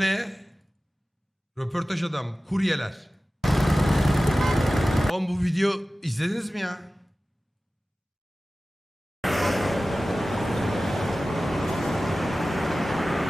Bu ne? Röportaj adam. Kuryeler. Oğlum bu video izlediniz mi ya?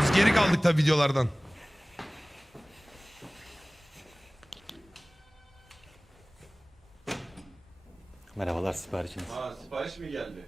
Biz geri kaldık tabii videolardan. Merhabalar siparişiniz. Ha sipariş mi geldi?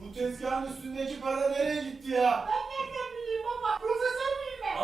Bu tezgahın üstündeki para nereye gitti ya? Ben nereden bileyim baba? Profesör?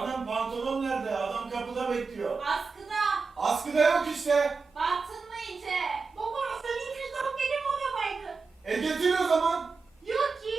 Adam pantolon nerede? Adam kapıda bekliyor. Askıda. Askıda yok işte. Baktın mı iyice? Baba senin cüzdanın benim odadaydı. E getir o zaman. Yok ki.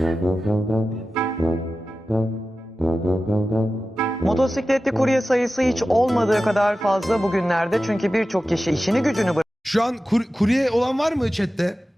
Motosikletli kurye sayısı hiç olmadığı kadar fazla bugünlerde çünkü birçok kişi işini gücünü Şu an kur- kurye olan var mı chatte?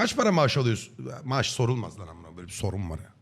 Kaç para maaş alıyorsun? Maaş sorulmaz lan amına böyle bir sorun var ya.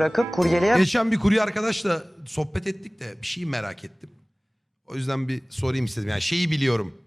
bırakıp kuryeliğe Geçen bir kurye arkadaşla sohbet ettik de bir şeyi merak ettim. O yüzden bir sorayım istedim. Yani şeyi biliyorum.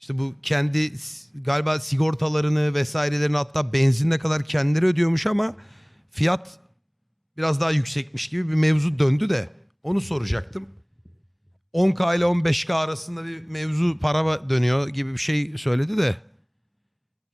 İşte bu kendi galiba sigortalarını vesairelerini hatta benzinle kadar kendileri ödüyormuş ama fiyat biraz daha yüksekmiş gibi bir mevzu döndü de onu soracaktım. 10K ile 15K arasında bir mevzu para dönüyor gibi bir şey söyledi de.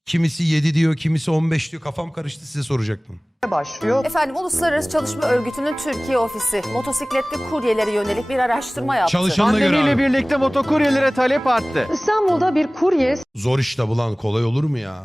Kimisi 7 diyor, kimisi 15 diyor. Kafam karıştı size soracaktım. başlıyor. Efendim Uluslararası Çalışma Örgütü'nün Türkiye ofisi motosikletli kuryelere yönelik bir araştırma yaptı. Çalışanına göre Pandemiyle abi. birlikte motokuryelere talep arttı. İstanbul'da bir kurye Zor işte bulan kolay olur mu ya?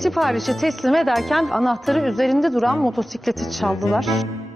siparişi teslim ederken anahtarı üzerinde duran motosikleti çaldılar.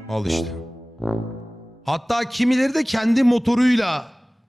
Al işte. Hatta kimileri de kendi motoruyla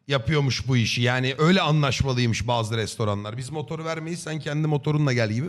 yapıyormuş bu işi. Yani öyle anlaşmalıymış bazı restoranlar. Biz motoru vermeyiz sen kendi motorunla gel gibi.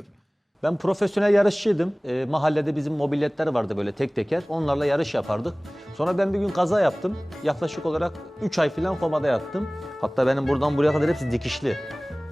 Ben profesyonel yarışçıydım. Ee, mahallede bizim mobiletler vardı böyle tek teker. Onlarla yarış yapardık. Sonra ben bir gün kaza yaptım. Yaklaşık olarak 3 ay falan komada yattım. Hatta benim buradan buraya kadar hepsi dikişli.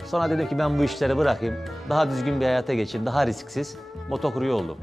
Sonra dedim ki ben bu işleri bırakayım. Daha düzgün bir hayata geçeyim. Daha risksiz. Motokurye oldum.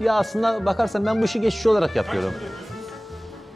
Ya aslında bakarsan ben bu işi geçici olarak yapıyorum.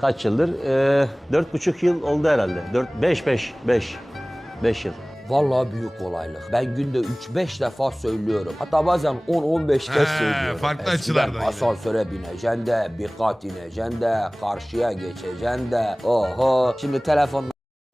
Kaç yıldır? Ee, dört buçuk yıl oldu herhalde. Dört, beş, beş, beş. Beş yıl. Vallahi büyük kolaylık. Ben günde 3-5 defa söylüyorum. Hatta bazen 10-15 kez He, söylüyorum. farklı Eskiden açılardan yine. asansöre bineceksin de, bir kat ineceksin de, karşıya geçeceksin de. Oho. Şimdi telefon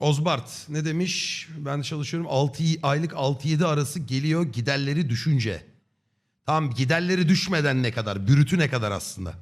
Ozbart ne demiş? Ben çalışıyorum 6 aylık 6-7 arası geliyor giderleri düşünce. Tamam giderleri düşmeden ne kadar? Bürütü ne kadar aslında?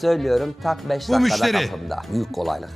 Söylüyorum tak 5 Bu dakikada müşteri. kapımda. Büyük kolaylık.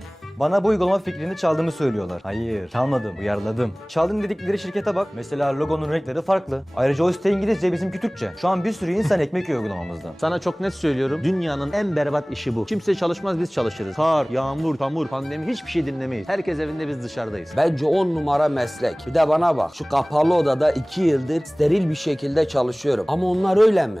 Bana bu uygulama fikrini çaldığımı söylüyorlar. Hayır, çalmadım, uyarladım. Çaldım dedikleri şirkete bak. Mesela logonun renkleri farklı. Ayrıca o site İngilizce, bizimki Türkçe. Şu an bir sürü insan ekmek yiyor uygulamamızdan. Sana çok net söylüyorum. Dünyanın en berbat işi bu. Kimse çalışmaz biz çalışırız. Kar, yağmur, çamur, pandemi hiçbir şey dinlemeyiz. Herkes evinde biz dışarıdayız. Bence 10 numara meslek. Bir de bana bak. Şu kapalı odada 2 yıldır steril bir şekilde çalışıyorum. Ama onlar öyle mi?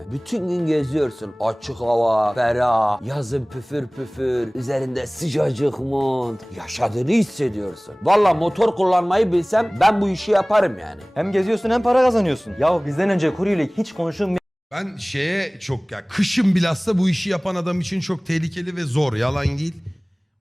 Bütün gün geziyorsun. Açık hava, ferah, yazın püfür püfür, üzerinde sıcacık mont. Yaşadığını hissediyorsun. Valla motor kullanmayı bilsem ben bu işi yaparım yani. Hem geziyorsun hem para kazanıyorsun. Ya bizden önce kuryelik hiç konuşulmayan Ben şeye çok ya kışın bilhassa bu işi yapan adam için çok tehlikeli ve zor yalan değil.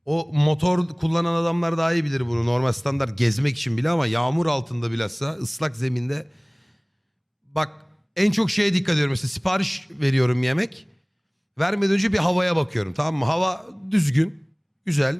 O motor kullanan adamlar daha iyi bilir bunu normal standart gezmek için bile ama yağmur altında bilhassa ıslak zeminde. Bak en çok şeye dikkat ediyorum mesela sipariş veriyorum yemek. Vermeden önce bir havaya bakıyorum tamam mı? Hava düzgün, güzel.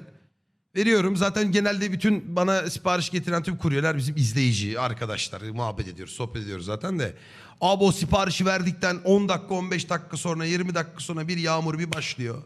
Veriyorum zaten genelde bütün bana sipariş getiren tüm kuryeler bizim izleyici arkadaşlar. Muhabbet ediyoruz, sohbet ediyoruz zaten de. Abi o siparişi verdikten 10 dakika 15 dakika sonra 20 dakika sonra bir yağmur bir başlıyor.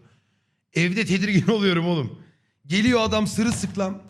Evde tedirgin oluyorum oğlum. Geliyor adam sırılsıklam.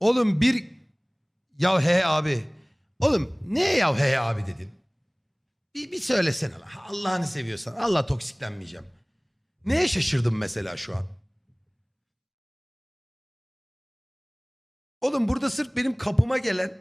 Oğlum bir ya he abi. Oğlum ne ya he abi dedin? Bir, bir söylesene lan. Allah'ını seviyorsan. Allah toksiklenmeyeceğim. Neye şaşırdım mesela şu an? Oğlum burada sırf benim kapıma gelen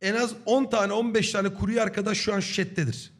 en az 10 tane 15 tane kurye arkadaş şu an şu chat'tedir.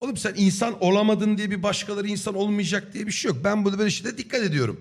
Oğlum sen insan olamadın diye bir başkaları insan olmayacak diye bir şey yok. Ben bunu böyle şeyde dikkat ediyorum.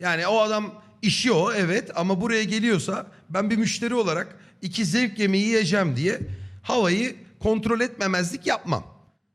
Yani o adam işi o evet ama buraya geliyorsa ben bir müşteri olarak iki zevk yemeği yiyeceğim diye havayı kontrol etmemezlik yapmam.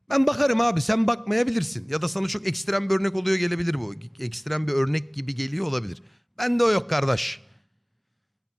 Ben bakarım abi sen bakmayabilirsin. Ya da sana çok ekstrem bir örnek oluyor gelebilir bu. Ekstrem bir örnek gibi geliyor olabilir. Bende o yok kardeş.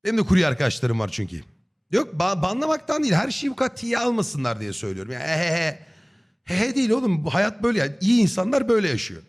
Benim de kurye arkadaşlarım var çünkü. Yok ba- banlamaktan değil her şeyi bu kadar tiye almasınlar diye söylüyorum. Yani ehehe. He he değil oğlum. Bu Hayat böyle yani. İyi insanlar böyle yaşıyor.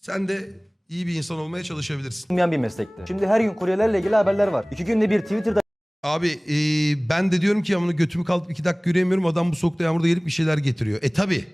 Sen de iyi bir insan olmaya çalışabilirsin. olmayan bir meslekti. Şimdi her gün kuryelerle ilgili haberler var. İki günde bir Twitter'da Abi e, ben de diyorum ki ya bunu götümü kalkıp iki dakika yürüyemiyorum. Adam bu soğukta yağmurda gelip bir şeyler getiriyor. E tabi.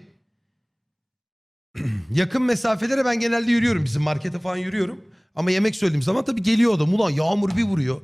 Yakın mesafelere ben genelde yürüyorum. Bizim markete falan yürüyorum. Ama yemek söylediğim zaman tabii geliyor adam. Ulan yağmur bir vuruyor.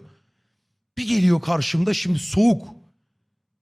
Bir geliyor karşımda şimdi soğuk.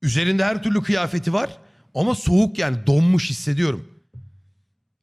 Üzerinde her türlü kıyafeti var. Ama soğuk yani donmuş hissediyorum.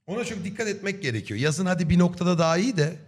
Ona çok dikkat etmek gerekiyor. Yazın hadi bir noktada daha iyi de.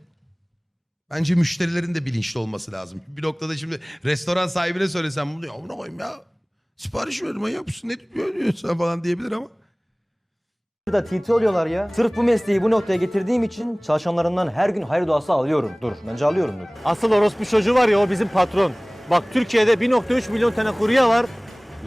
Bence müşterilerin de bilinçli olması lazım. Bir noktada şimdi restoran sahibine söylesem bunu ya amına koyayım ya. Sipariş verim mısın ne diyorsun falan diyebilir ama. TT oluyorlar ya. Sırf bu mesleği bu noktaya getirdiğim için çalışanlarından her gün hayır duası alıyorum. Dur bence alıyorumdur. Asıl orospu çocuğu var ya o bizim patron. Bak Türkiye'de 1.3 milyon tane kurye var.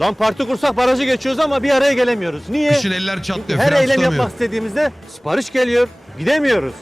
Lan parti kursak barajı geçiyoruz ama bir araya gelemiyoruz. Niye? Kışın eller çatlıyor. Her fren eylem tutamıyor. yapmak istediğimizde sipariş geliyor. Gidemiyoruz.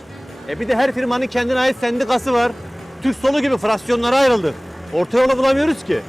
E bir de her firmanın kendine ait sendikası var. Türk solu gibi fraksiyonlara ayrıldı. Orta yolu bulamıyoruz ki.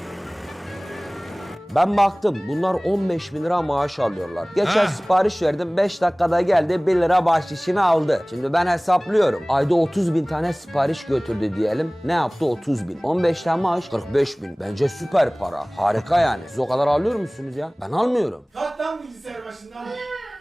Ben baktım bunlar 15 bin lira maaş alıyorlar. Geçen Ha. sipariş verdim 5 dakikada geldi 1 lira bahşişini aldı. Şimdi ben hesaplıyorum. Ayda 30 bin tane sipariş götürdü diyelim. Ne yaptı 30 bin? 15 tane maaş 45 bin. Bence süper para. Harika yani. Siz o kadar alıyor musunuz ya? Ben almıyorum. Kalk lan bilgisayar başından.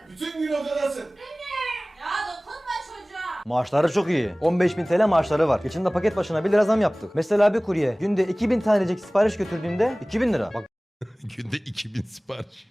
Bütün gün odadasın. Ya dokunma çocuğa. Maaşları çok iyi. 15.000 TL maaşları var. Geçen de paket başına 1 lira zam yaptık. Mesela bir kurye günde 2000 tanecik sipariş götürdüğünde 2000 lira. Bak Günde 2000 sipariş.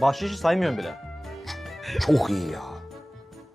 bahşişi saymıyorum bile. Çok iyi ya.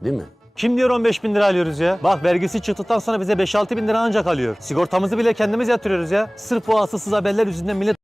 Değil mi? Kim diyor 15 bin lira alıyoruz ya? Bak vergisi çıktıktan sonra bize 5-6 bin lira ancak alıyor. Sigortamızı bile kendimiz yatırıyoruz ya. Sırf bu asılsız haberler yüzünden millet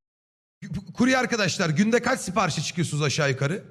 Kurye arkadaşlar günde kaç siparişe çıkıyorsunuz aşağı yukarı?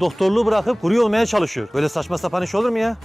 doktorluğu bırakıp kurye olmaya çalışıyor. Böyle saçma sapan iş olur mu ya?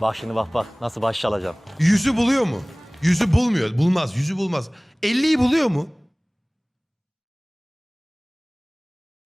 Bak şimdi bak bak nasıl baş alacağım. Yüzü buluyor mu? Yüzü bulmuyor. Bulmaz. Yüzü bulmaz. 50'yi buluyor mu?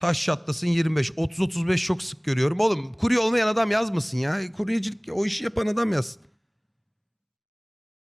Taş çatlasın 25. 30-35 çok sık görüyorum. Oğlum kurye olmayan adam yazmasın ya. Kuryecilik o işi yapan adam yazsın.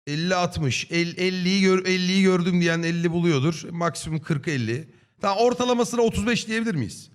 50-60. 50'yi gör, 50'yi gördüm diyen 50 buluyordur. Maksimum 40-50. Tamam ortalamasına 35 diyebilir miyiz?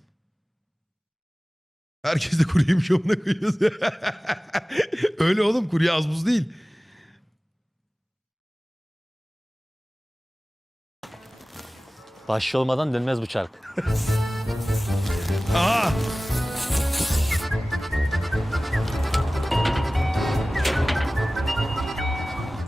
Herkes de kuryeymiş amına koyuyoruz. Öyle oğlum kurye az buz değil. Baş olmadan dönmez bu çark. Aa!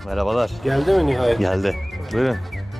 Merhabalar. Geldi mi nihayet? Geldi. Buyurun.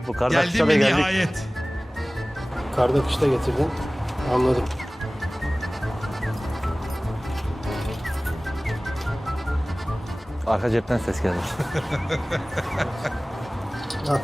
Bu karda Geldi mi da geldik. nihayet? Karda kışta getirdin. Anladım. Arka cepten ses geldi. Al.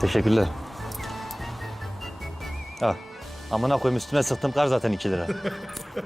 Teşekkürler. Ah. Amına koyayım üstüme sıktım kar zaten 2 lira.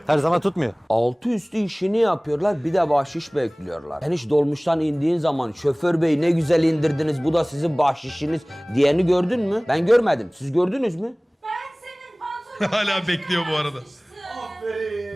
Her zaman tutmuyor. Altı üstü işini yapıyorlar bir de bahşiş bekliyorlar. Sen hiç dolmuştan indiğin zaman şoför bey ne güzel indirdiniz bu da sizin bahşişiniz diyeni gördün mü? Ben görmedim. Siz gördünüz mü? Ben senin pantolonunu Hala bekliyor bu arada.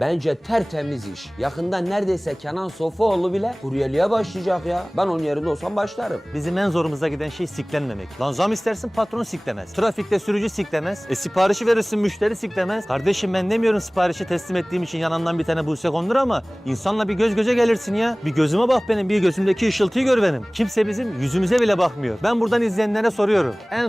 Bence tertemiz iş. Yakında neredeyse Kenan Sofuoğlu bile kuryeliğe başlayacak ya. Ben onun yerinde olsam başlarım. Bizim en zorumuza giden şey siklenmemek. Lan zam istersin patron siklemez. Trafikte sürücü siklemez. E siparişi verirsin müşteri siklemez. Kardeşim ben demiyorum siparişi teslim ettiğim için yanından bir tane buse kondur ama insanla bir göz göze gelirsin ya. Bir gözüme bak benim, bir gözümdeki ışıltıyı gör benim. Kimse bizim yüzümüze bile bakmıyor. Ben buradan izleyenlere soruyorum. En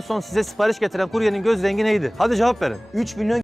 son size sipariş getiren kuryenin göz rengi neydi? Hadi cevap verin. 3 milyon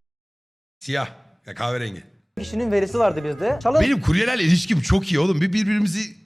Siyah. Ya kahverengi. Kişinin verisi vardı bizde. Çalın Benim kuryelerle ilişkim çok iyi oğlum. Bir birbirimizi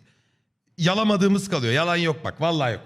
yalamadığımız kalıyor. Yalan yok bak. Vallahi yok.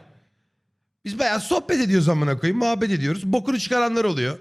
Biz bayağı sohbet ediyoruz amına koyayım. Muhabbet ediyoruz. Bokunu çıkaranlar oluyor.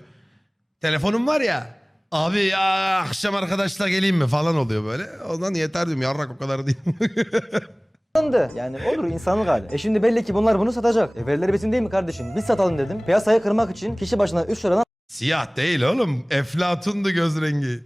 Telefonum var ya. Abi ya akşam arkadaşlar geleyim mi falan oluyor böyle. Ondan yeter diyorum. Yarrak o kadar değil. Alındı. Yani olur insanlık hali. E şimdi belli ki bunlar bunu satacak. E verileri bizim değil mi kardeşim? Biz satalım dedim. Piyasayı kırmak için kişi başına 3 liradan Siyah değil oğlum. Eflatundu göz rengi.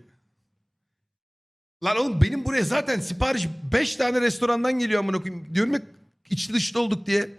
Lan oğlum benim buraya zaten sipariş 5 tane restorandan geliyor amına koyayım. Diyorum ya içli dışlı olduk diye.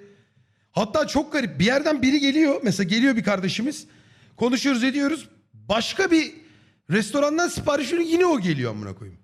Hatta çok garip bir yerden biri geliyor. Mesela geliyor bir kardeşimiz. Konuşuyoruz ediyoruz. Başka bir restorandan sipariş veriyor yine o geliyor amına koyayım.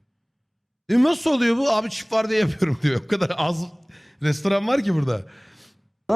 Dedim nasıl oluyor bu? Abi çift var diye yapıyorum diyor. O kadar az restoran var ki burada.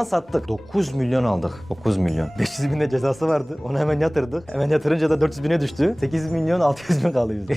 sattık. 9 milyon aldık. 9 milyon. 500 bin de cezası vardı. Onu hemen yatırdık. Hemen yatırınca da 400 bine düştü. 8 milyon 600 bin kaldı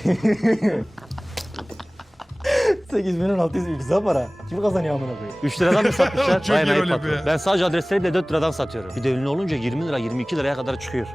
bizde. 8 milyon 600 bin güzel para. Kim kazanıyor amına koyayım? 3 liradan mı satmışlar? Çok Vay iyi be patron. Ben sadece adresleri bile 4 liradan satıyorum. Bir de ünlü olunca 20 lira 22 liraya kadar çıkıyor.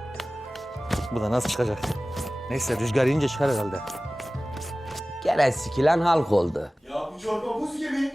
Bu da nasıl çıkacak? Neyse rüzgar yiyince çıkar herhalde. Gene sikilen halk oldu. Ya bu çorba buz gibi.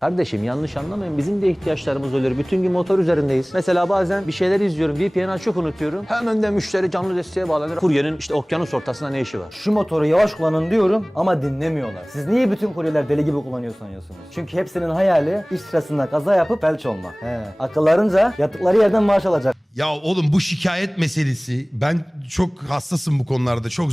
Kardeşim yanlış anlamayın bizim de ihtiyaçlarımız olur. Bütün gün motor üzerindeyiz. Mesela bazen bir şeyler izliyorum. VPN açık unutuyorum. Hemen de müşteri canlı desteğe bağlanır. Kuryenin işte okyanus ortasında ne işi var? Şu motoru yavaş kullanın diyorum ama dinlemiyorlar. Siz niye bütün kuryeler deli gibi kullanıyor sanıyorsunuz? Çünkü hepsinin hayali iş sırasında kaza yapıp felç olmak. He. Akıllarınca yattıkları yerden maaş alacak. Ya oğlum bu şikayet meselesi ben çok hassasım bu konularda çok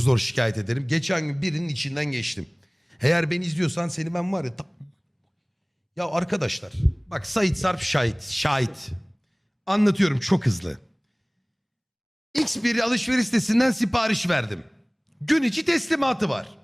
zor şikayet ederim. Geçen gün birinin içinden geçtim. Eğer beni izliyorsan seni ben var ya Ya arkadaşlar bak Sait Sarp şahit şahit. Anlatıyorum çok hızlı. X bir alışveriş sitesinden sipariş verdim. Gün içi teslimatı var.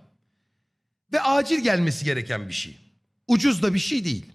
Ve acil gelmesi gereken bir şey. Ucuz da bir şey değil.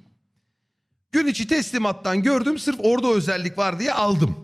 Gün içi teslimattan gördüm sırf orada özellik var diye aldım.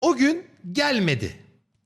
O gün gelmedi.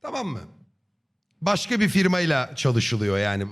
Tamam mı? Başka bir firmayla çalışılıyor yani.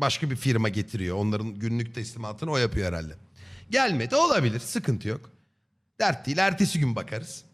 Başka bir firma getiriyor. Onların günlük teslimatını o yapıyor herhalde. Gelmedi olabilir sıkıntı yok. Dert değil ertesi gün bakarız.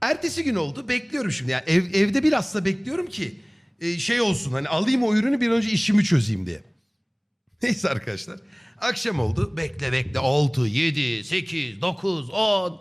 Ertesi gün oldu bekliyorum şimdi. Yani ev, evde bilhassa bekliyorum ki e, şey olsun hani alayım o ürünü bir önce işimi çözeyim diye. Neyse arkadaşlar. Akşam oldu. Bekle bekle. 6, 7, 8, 9, 10,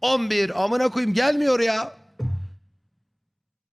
11. Amına koyayım gelmiyor ya.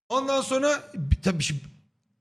Ondan sonra tabii şimdi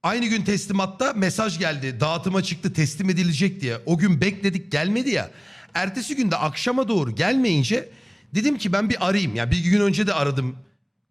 aynı gün teslimatta mesaj geldi. Dağıtıma çıktı teslim edilecek diye. O gün bekledik gelmedi ya. Ertesi günde akşama doğru gelmeyince dedim ki ben bir arayayım. Yani bir gün önce de aradım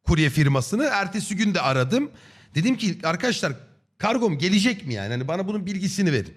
kurye firmasını. Ertesi gün de aradım. Dedim ki arkadaşlar kargom gelecek mi yani? Hani bana bunun bilgisini verin.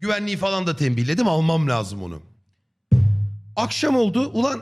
Güvenliği falan da tembihledim almam lazım onu. Akşam oldu ulan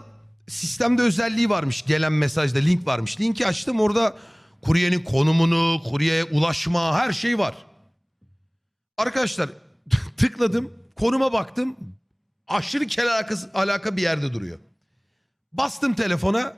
sistemde özelliği varmış gelen mesajda link varmış. Linki açtım orada kuryenin konumunu, kuryeye ulaşma her şey var. Arkadaşlar tıkladım konuma baktım aşırı kel alaka bir yerde duruyor. Bastım telefona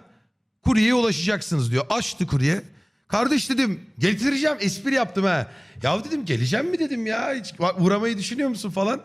kuryeye ulaşacaksınız diyor. Açtı kurye. Kardeş dedim getireceğim espri yaptım ha. Ya dedim geleceğim mi dedim ya hiç uğramayı düşünüyor musun falan.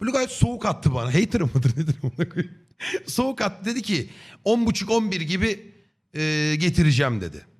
Böyle gayet soğuk attı bana. Hater mıdır nedir ona koyayım. soğuk attı dedi ki 10.30-11 gibi e, getireceğim dedi.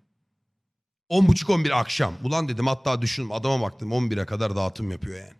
10.30-11 akşam. Ulan dedim hatta düşündüm adama baktım 11'e kadar dağıtım yapıyor yani.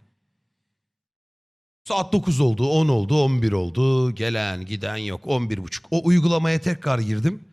Saat 9 oldu, 10 oldu, 11 oldu. Gelen giden yok 11.30. O uygulamaya tekrar girdim.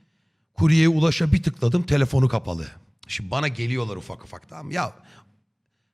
Kuryeye ulaşa bir tıkladım telefonu kapalı. Şimdi bana geliyorlar ufak ufak tamam ya.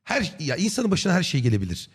Her ya insanın başına her şey gelebilir.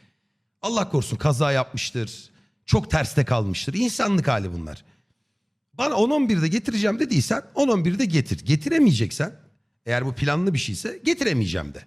Allah korusun kaza yapmıştır. Çok terste kalmıştır. İnsanlık hali bunlar. Bana 10-11'de getireceğim dediysen 10-11'de getir. Getiremeyeceksen eğer bu planlı bir şeyse getiremeyeceğim de.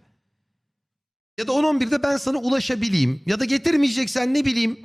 Ya da 10-11'de ben sana ulaşabileyim. Ya da getirmeyeceksen ne bileyim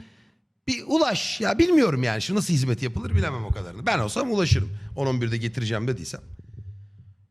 bir ulaş. Ya bilmiyorum yani. Şu nasıl hizmet yapılır bilemem o kadarını. Ben olsam ulaşırım. 10-11'de getireceğim dediysem.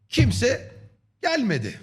Kimse gelmedi.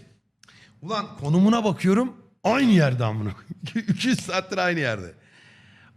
Ulan konumuna bakıyorum. Aynı yerde amına koyayım. 200 saattir aynı yerde.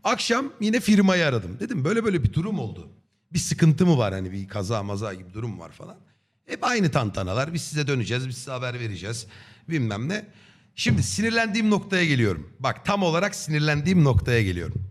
Akşam yine firmayı aradım. Dedim böyle böyle bir durum oldu. Bir sıkıntı mı var hani bir kaza maza gibi durum var falan. Hep aynı tantanalar. Biz size döneceğiz, biz size haber vereceğiz. Bilmem ne. Şimdi sinirlendiğim noktaya geliyorum. Bak tam olarak sinirlendiğim noktaya geliyorum.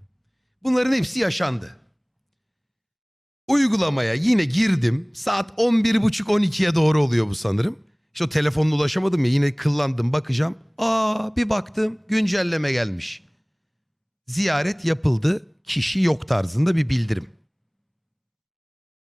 Bunların hepsi yaşandı. Uygulamaya yine girdim. Saat 11.30-12'ye doğru oluyor bu sanırım. İşte o telefonla ulaşamadım ya yine kıllandım bakacağım. Aa bir baktım güncelleme gelmiş. Ziyaret yapıldı kişi yok tarzında bir bildirim.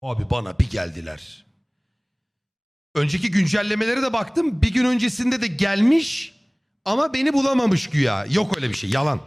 Abi bana bir geldiler. Önceki güncellemelere de baktım. Bir gün öncesinde de gelmiş ama beni bulamamış güya. Yok öyle bir şey yalan.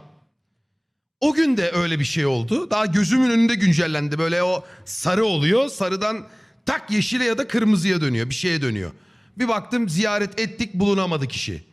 O gün de öyle bir şey oldu. Daha gözümün önünde güncellendi. Böyle o sarı oluyor. Sarıdan tak yeşile ya da kırmızıya dönüyor. Bir şeye dönüyor. Bir baktım ziyaret ettik bulunamadı kişi.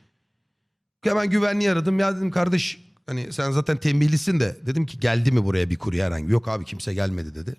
Hemen güvenliği aradım. Ya dedim kardeş hani sen zaten tembihlisin de. Dedim ki geldi mi buraya bir kurye herhangi. Yok abi kimse gelmedi dedi.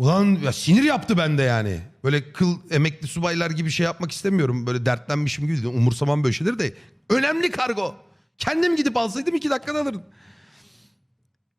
Ulan ya sinir yaptı bende yani. Böyle kıl emekli subaylar gibi şey yapmak istemiyorum. Böyle dertlenmişim gibi. Umursamam böyle şeyleri de. Önemli kargo. Kendim gidip alsaydım iki dakikada alırdım.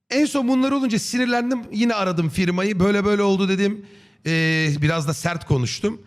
En son bunlar olunca sinirlendim. Yine aradım firmayı. Böyle böyle oldu dedim. Ee, biraz da sert konuştum.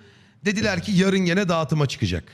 Dediler ki yarın gene dağıtıma çıkacak.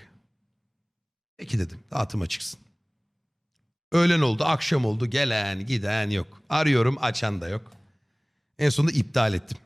Peki dedim dağıtıma çıksın. Öğlen oldu, akşam oldu. Gelen, giden yok. Arıyorum, açan da yok. En sonunda iptal ettim.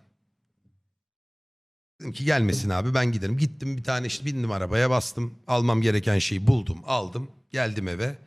Dedim ki gelmesin abi ben giderim. Gittim bir tane işte bindim arabaya bastım. Almam gereken şeyi buldum, aldım. Geldim eve.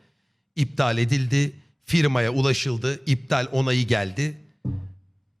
İptal edildi. Firmaya ulaşıldı. İptal onayı geldi.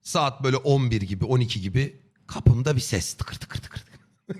Saat böyle 11 gibi, 12 gibi kapımda bir ses tıkır tıkır tıkır.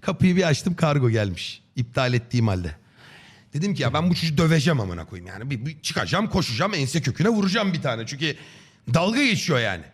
Kapıyı bir açtım kargo gelmiş. İptal ettiğim halde. Dedim ki ya ben bu çocuğu döveceğim amına koyayım yani. Bir, bir çıkacağım koşacağım ense köküne vuracağım bir tane. Çünkü dalga geçiyor yani.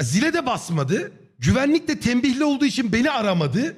Zile de basmadı. Güvenlik de tembihli olduğu için beni aramadı.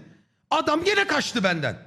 Adam gene kaçtı benden.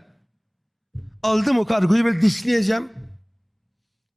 Aldım o kargoyu böyle dişleyeceğim.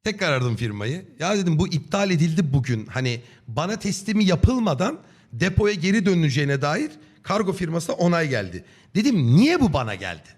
Tekrar aradım firmayı. Ya dedim bu iptal edildi bugün. Hani bana teslimi yapılmadan depoya geri dönüleceğine dair kargo firmasına onay geldi. Dedim niye bu bana geldi?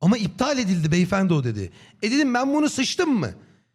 Ama iptal edildi beyefendi o dedi. E dedim ben bunu sıçtım mı?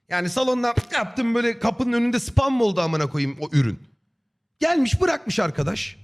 Yani salondan yaptım böyle kapının önünde spam mı oldu amına koyayım o ürün. Gelmiş bırakmış arkadaş.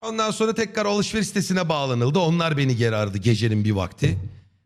Ondan sonra tekrar alışveriş sitesine bağlanıldı. Onlar beni geri aradı gecenin bir vakti.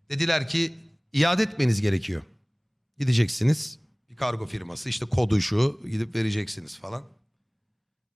Dediler ki iade etmeniz gerekiyor. Gideceksiniz. Bir kargo firması işte kodu şu gidip vereceksiniz falan.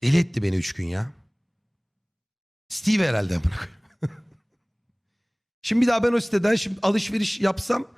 Deli etti beni üç gün ya. Steve herhalde koyayım. Şimdi bir daha ben o siteden şimdi alışveriş yapsam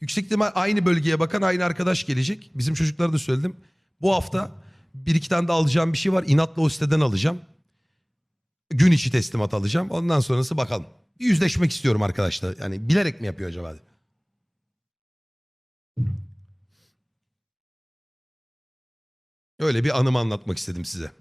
yüksek ihtimal aynı bölgeye bakan aynı arkadaş gelecek. Bizim çocuklara da söyledim. Bu hafta bir iki tane de alacağım bir şey var. İnatla o siteden alacağım. Gün içi teslimat alacağım. Ondan sonrası bakalım. Bir yüzleşmek istiyorum arkadaşlar. Yani bilerek mi yapıyor acaba? Öyle bir anımı anlatmak istedim size.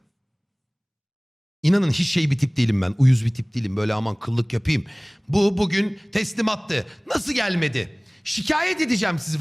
İnanın hiç şey bir tip değilim ben. Uyuz bir tip değilim. Böyle aman kıllık yapayım. Bu bugün teslimattı. Nasıl gelmedi? Şikayet edeceğim sizi.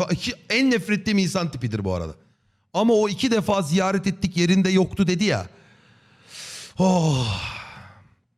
En nefret ettiğim insan tipidir bu arada. Ama o iki defa ziyaret ettik yerinde yoktu dedi ya. Oh.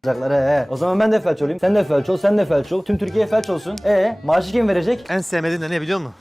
Olacaklar he. O zaman ben de felç olayım. Sen de felç ol, sen de felç ol. Tüm Türkiye felç olsun. E maaşı kim verecek? En sevmediğim de ne biliyor musun?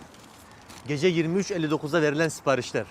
Gece 23.59'da verilen siparişler.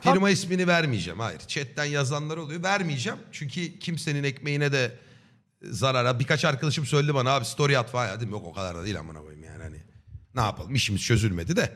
Firma ismini vermeyeceğim. Hayır. Chatten yazanlar oluyor. Vermeyeceğim. Çünkü kimsenin ekmeğine de zarara. Birkaç arkadaşım söyledi bana abi story at falan. Ya Dedim yok o kadar da değil amına koyayım yani. Hani, ne yapalım işimiz çözülmedi de.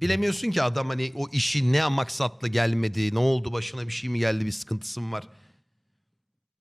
Bilemiyorsun ki adam hani o işi ne maksatla gelmedi. Ne oldu başına bir şey mi geldi bir sıkıntısı mı var.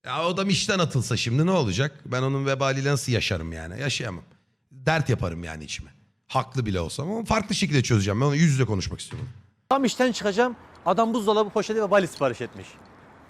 Ya adam işten atılsa şimdi ne olacak? Ben onun vebaliyle nasıl yaşarım yani? Yaşayamam. Dert yaparım yani içime. Haklı bile olsam ama farklı şekilde çözeceğim. Ben onu yüz yüze konuşmak istiyorum. Tam işten çıkacağım. Adam buzdolabı poşeti ve valiz sipariş etmiş.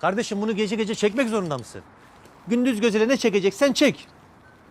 Kardeşim bunu gece gece çekmek zorunda mısın? Gündüz gözüyle ne çekeceksen çek.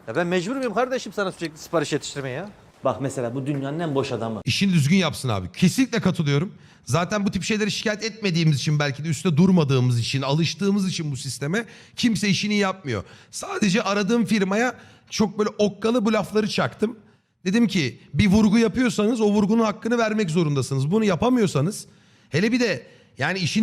Ya ben mecbur muyum kardeşim sana sürekli sipariş yetiştirmeye ya? Bak mesela bu dünyanın en boş adamı. İşini düzgün yapsın abi. Kesinlikle katılıyorum. Zaten bu tip şeyleri şikayet etmediğimiz için belki de üstte durmadığımız için, alıştığımız için bu sisteme kimse işini yapmıyor. Sadece aradığım firmaya çok böyle okkalı bu lafları çaktım. Dedim ki bir vurgu yapıyorsanız o vurgunun hakkını vermek zorundasınız. Bunu yapamıyorsanız hele bir de yani işin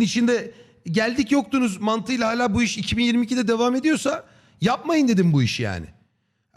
içinde geldik yoktunuz mantığıyla hala bu iş 2022'de devam ediyorsa yapmayın dedim bu işi yani.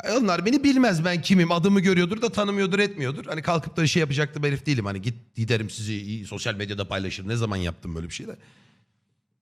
Onlar beni bilmez ben kimim adımı görüyordur da tanımıyordur etmiyordur. Hani kalkıp da şey yapacaktım herif değilim. Hani git giderim sizi sosyal medyada paylaşırım. Ne zaman yaptım böyle bir şey de.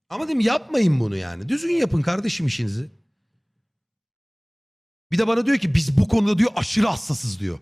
Ama dedim yapmayın bunu yani. Düzgün yapın kardeşim işinizi. Bir de bana diyor ki biz bu konuda diyor aşırı hassasız diyor.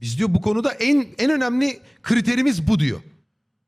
Biz diyor bu konuda en en önemli kriterimiz bu diyor.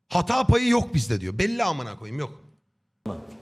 Hata payı yok bizde diyor. Belli amına koyayım yok.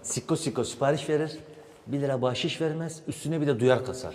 Sikko sikko sipariş verir. 1 lira bahşiş vermez. Üstüne bir de duyar kasar.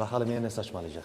Bakalım yine ne saçmalayacak.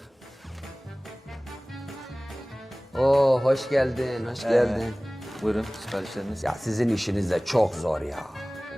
Oo hoş geldin, hoş geldin. Buyurun siparişleriniz. Ya sizin işiniz de çok zor ya.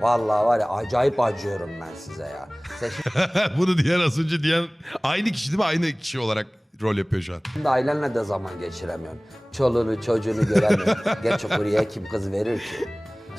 Vallahi var ya acayip acıyorum ben size ya. Bunu diyen az önce diyen aynı kişi değil mi? Aynı kişi olarak rol yapıyor şu an. şimdi ailenle de zaman geçiremiyorsun. Çoluğunu çocuğunu göremiyorsun. Geç buraya kim kız verir ki?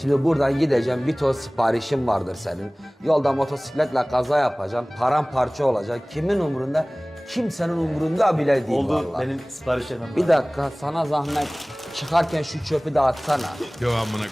Şimdi buradan gideceğim bir ton siparişin vardır senin. Yolda motosikletle kaza yapacaksın. Paramparça olacak. Kimin umurunda? Kimsenin umurunda bile değil Oldu vallahi. benim siparişlerim. Bir dakika sana zahmet çıkarken şu çöpü de atsana. Yok amına koyayım.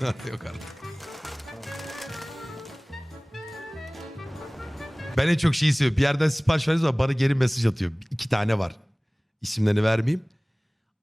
Yok artık. Ben en çok şeyi seviyorum. Bir yerden sipariş verdiğim zaman bana geri mesaj atıyor. İki tane var. İsimlerini vermeyeyim.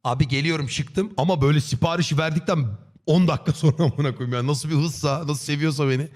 Abi geliyorum çıktım ama böyle siparişi verdikten 10 dakika sonra amına koyayım ya. Nasıl bir hızsa, nasıl seviyorsa beni.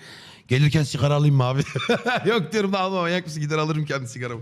Gelirken sigara alayım mı abi? Yok diyorum da alma manyak mısın gider alırım kendi sigaramı.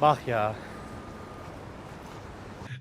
Bak ya.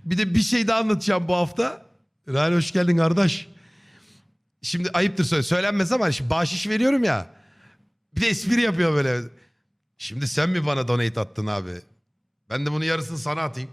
Bir de bir şey daha anlatacağım bu hafta. Rani hoş geldin kardeş. Şimdi ayıptır söyle. Söylenmez ama şimdi bahşiş veriyorum ya. Bir de espri yapıyor böyle. Şimdi sen mi bana donate attın abi? Ben de bunun yarısını sana atayım.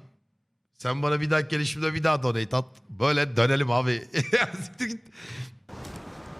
Sen bana bir dahaki gelişimde bir daha donate at. Böyle dönelim abi. Siktir git.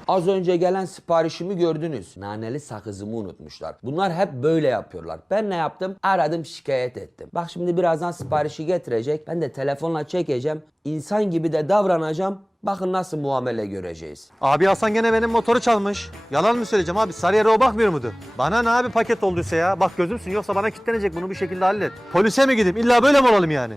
Az önce gelen siparişimi gördünüz. Naneli sakızımı unutmuşlar. Bunlar hep böyle yapıyorlar. Ben ne yaptım? Aradım şikayet ettim. Bak şimdi birazdan siparişi getirecek. Ben de telefonla çekeceğim. İnsan gibi de davranacağım. Bakın nasıl muamele göreceğiz. Abi Hasan gene benim motoru çalmış. Yalan mı söyleyeceğim abi? Sarıyer'e o bakmıyor muydu? Bana ne abi paket olduysa ya? Bak gözümsün yoksa bana kilitlenecek bunu bir şekilde hallet. Polise mi gideyim? İlla böyle mi olalım yani?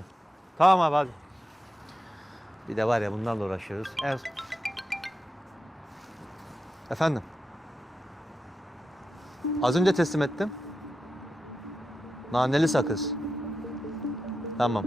Tamam abi hadi. Bir de var ya bunlarla uğraşıyoruz. Evet. Efendim? Az önce teslim ettim. Naneli sakız. Tamam.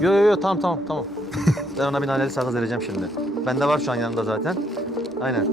Yo yo yo tamam tamam tamam. ben ona bir naneli sakız vereceğim şimdi. Bende var şu an yanında zaten. Aynen.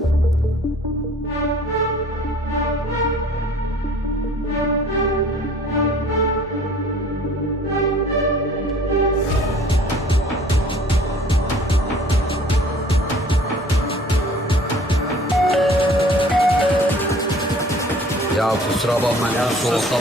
Ya kusura bakma ya soğukta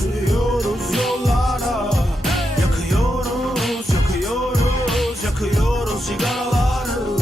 Sürüyoruz yollara Yakıyoruz, yakıyoruz, yakıyoruz sigaraları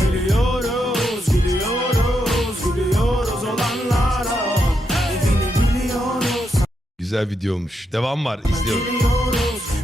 Gülüyoruz, gülüyoruz, gülüyoruz olanlara Evini biliyoruz, Güzel video olmuş. Devam var. izliyorum.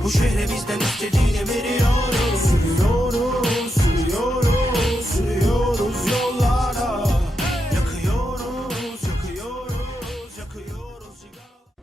Bu şehre bizden istediğini veriyoruz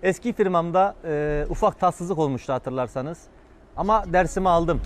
Eski firmamda e, ufak tatsızlık olmuştu hatırlarsanız. Ama dersimi aldım.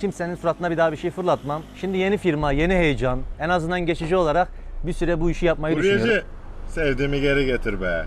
Kimsenin suratına bir daha bir şey fırlatmam. Şimdi yeni firma, yeni heyecan. En azından geçici olarak bir süre bu işi yapmayı düşünüyorum. sevdiğimi geri getir be.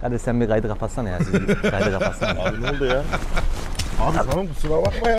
Hadi sen bir kaydı kapatsana ya. Siz bir kaydı kapatsana. Abi ne oldu ya? Abi tamam kusura bakma ya.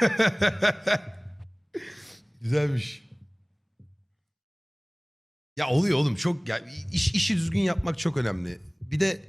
Güzelmiş. Ya oluyor oğlum çok ya iş, işi düzgün yapmak çok önemli. Bir de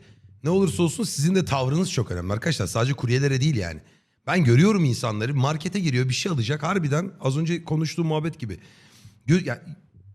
ne olursa olsun sizin de tavrınız çok önemli arkadaşlar. Sadece kuryelere değil yani. Ben görüyorum insanları markete giriyor bir şey alacak harbiden az önce konuştuğum muhabbet gibi. Gö- ya,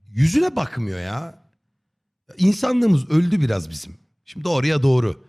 yüzüne bakmıyor ya. İnsanlığımız öldü biraz bizim. Şimdi doğruya doğru.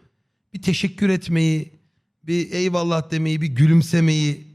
Bir teşekkür etmeyi, bir eyvallah demeyi, bir gülümsemeyi,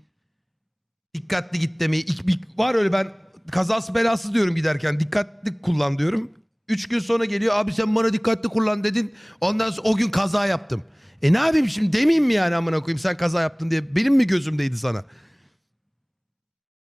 dikkatli git demeyi. Bir, var öyle ben kazası belası diyorum giderken dikkatli kullan diyorum. Üç gün sonra geliyor abi sen bana dikkatli kullan dedin. Ondan sonra o gün kaza yaptım. E ne yapayım şimdi demeyeyim mi yani amına koyayım sen kaza yaptın diye. Benim mi gözümdeydi sana?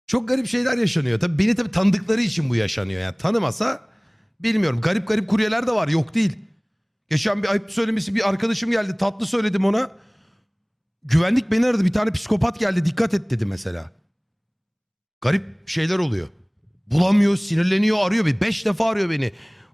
Çok garip şeyler yaşanıyor. Tabii beni tabii tanıdıkları için bu yaşanıyor. Yani tanımasa bilmiyorum. Garip garip kuryeler de var yok değil. Geçen bir ayıp söylemesi bir arkadaşım geldi tatlı söyledim ona. Güvenlik beni aradı bir tane psikopat geldi dikkat et dedi mesela. Garip şeyler oluyor. Bulamıyor, sinirleniyor, arıyor. Bir beş defa arıyor beni.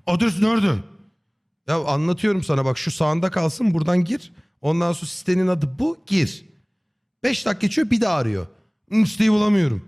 Adres nerede? Ya anlatıyorum sana bak şu sağında kalsın buradan gir. Ondan sonra sitenin adı bu gir. Beş dakika geçiyor bir daha arıyor. "Hı, Siteyi bulamıyorum.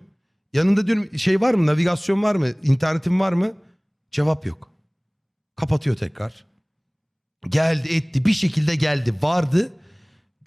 Yanında diyorum şey var mı navigasyon var mı internetin var mı? Cevap yok. Kapatıyor tekrar. Geldi etti bir şekilde geldi vardı.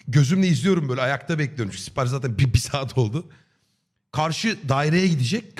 Gözümle izliyorum böyle ayakta bekliyorum. Çünkü sipariş zaten bir, bir saat oldu. Karşı daireye gidecek.